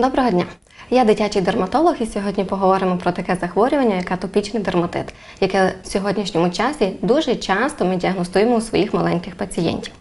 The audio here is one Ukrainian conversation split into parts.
Доброго дня! Я дитячий дерматолог, і сьогодні поговоримо про таке захворювання, як атопічний дерматит, яке в сьогоднішньому часі дуже часто ми діагностуємо у своїх маленьких пацієнтів.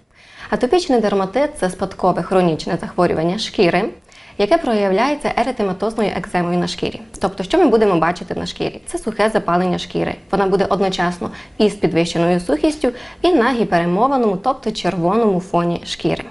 Атопічний дерматит це спадкове хронічне захворювання шкіри, яке проявляється еретематозною екземою на шкірі. Тобто, що ми будемо бачити на шкірі? Це сухе запалення шкіри. Вона буде одночасно і з підвищеною сухістю, і на гіперемованому, тобто червоному фоні шкіри.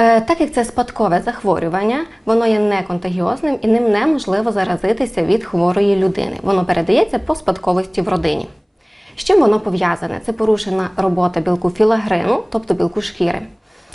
Е, Так як це спадкове захворювання, воно є неконтагіозним і ним неможливо заразитися від хворої людини. Воно передається по спадковості в родині. З чим воно пов'язане? Це порушена робота білку філагрину, тобто білку шкіри.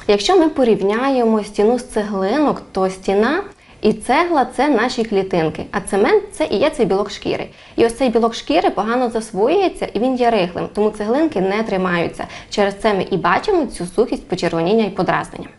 Якщо ми порівняємо стіну з цеглинок, то стіна і цегла це наші клітинки, а цемент це і є цей білок шкіри. І ось цей білок шкіри погано засвоюється і він є рихлим, тому цеглинки не тримаються. Через це ми і бачимо цю сухість, почервоніння і подразнення.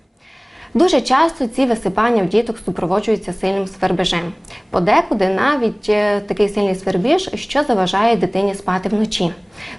Дуже часто ці висипання в діток супроводжуються сильним свербежем. Подекуди навіть е, такий сильний свербіж, що заважає дитині спати вночі.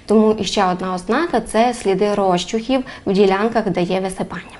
Тому іще одна ознака це сліди розчухів в ділянках, де є висипання.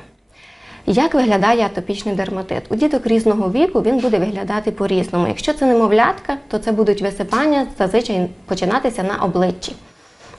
Як виглядає атопічний дерматит? У діток різного віку він буде виглядати по-різному. Якщо це немовлятка, то це будуть висипання зазвичай починатися на обличчі.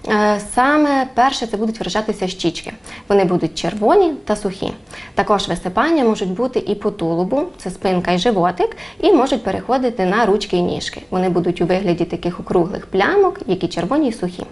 Е, Саме перше це будуть вражатися щічки. Вони будуть червоні та сухі. Також висипання можуть бути і по тулубу, це спинка і животик, і можуть переходити на ручки і ніжки. Вони будуть у вигляді таких округлих плямок, які червоні і сухі.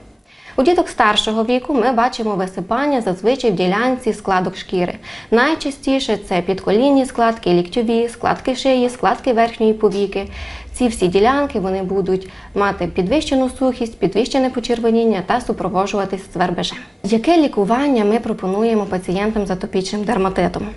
У діток старшого віку ми бачимо висипання зазвичай в ділянці складок шкіри. Найчастіше це підколінні складки, ліктьові, складки шиї, складки верхньої повіки. Ці всі ділянки вони будуть мати підвищену сухість, підвищене почервоніння та супроводжуватись свербежем. Яке лікування ми пропонуємо пацієнтам з атопічним дерматитом?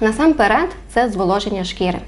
Насамперед, це зволоження шкіри.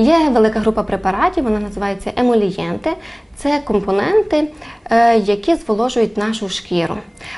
Є велика група препаратів, вона називається емолієнти. Це компоненти, е, які зволожують нашу шкіру.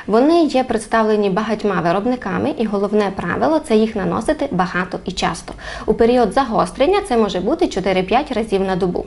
Вони є представлені багатьма виробниками, і головне правило це їх наносити багато і часто. У період загострення це може бути 4-5 разів на добу.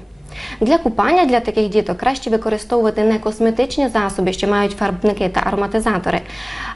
Для купання для таких діток краще використовувати не косметичні засоби, що мають фарбники та ароматизатори,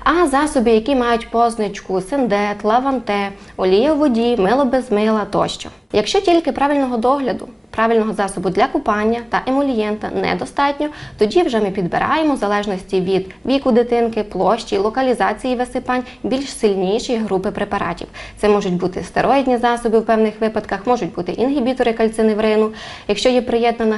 а засоби, які мають позначку синдет, лаванте, олія в воді, мило без мила тощо. Якщо тільки правильного догляду, правильного засобу для купання та емолієнта недостатньо, тоді вже ми підбираємо в залежності від віку дитинки, площі, локалізації висипань більш сильніші групи препаратів. Це можуть бути стероїдні засоби в певних випадках, можуть бути інгібітори кальциневрину. Якщо є приєднана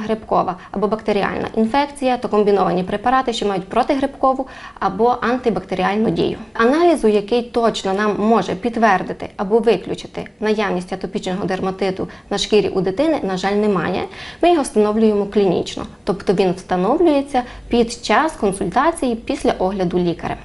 грибкова або бактеріальна інфекція, то комбіновані препарати, що мають протигрибкову або антибактеріальну дію. Аналізу, який точно нам може підтвердити або виключити наявність атопічного дерматиту на шкірі у дитини, на жаль, немає. Ми його встановлюємо клінічно, тобто він встановлюється під час консультації після огляду лікаря.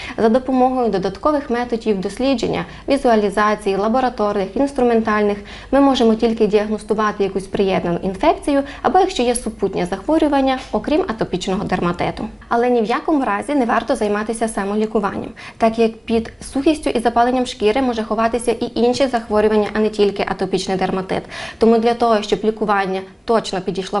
За допомогою додаткових методів дослідження, візуалізації, лабораторних, інструментальних, ми можемо тільки діагностувати якусь приєднану інфекцію або якщо є супутнє захворювання, окрім атопічного дерматиту. Але ні в якому разі не варто займатися самолікуванням, так як під сухістю і запаленням шкіри може ховатися і інші захворювання, а не тільки атопічний дерматит. Тому для того, щоб лікування точно підійшло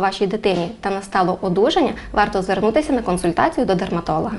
вашій дитині та настало одужання, варто звернутися на консультацію до дерматолога.